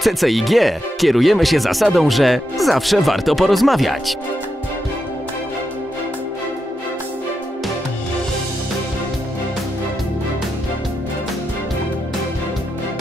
CCIG kierujemy się zasadą, że zawsze warto porozmawiać.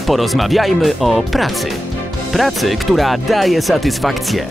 Porozmawiajmy o pracy. Pracy, która daje satysfakcję.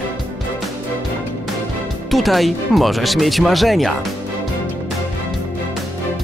Tutaj możesz mieć marzenia.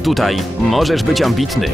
Tutaj możesz być ambitny.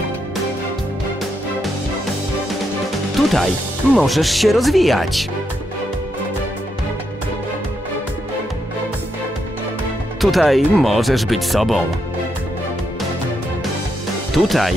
Tutaj możesz się rozwijać. Tutaj możesz być sobą. Tutaj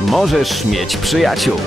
możesz mieć przyjaciół.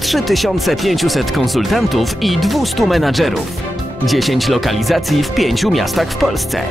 3500 konsultantów i 200 menadżerów. 10 lokalizacji w 5 miastach w Polsce.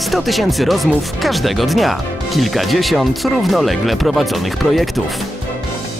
100 tysięcy rozmów każdego dnia. Kilkadziesiąt równolegle prowadzonych projektów.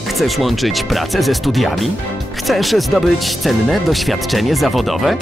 Chcesz łączyć pracę ze studiami? Chcesz zdobyć cenne doświadczenie zawodowe?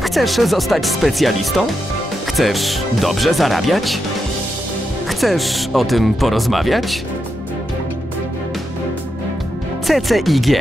Chcesz zostać specjalistą? Chcesz dobrze zarabiać? Chcesz o tym porozmawiać? CCIG.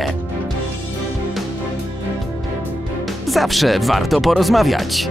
Zawsze warto porozmawiać.